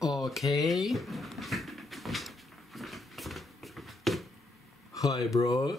Okay. Hi, bro.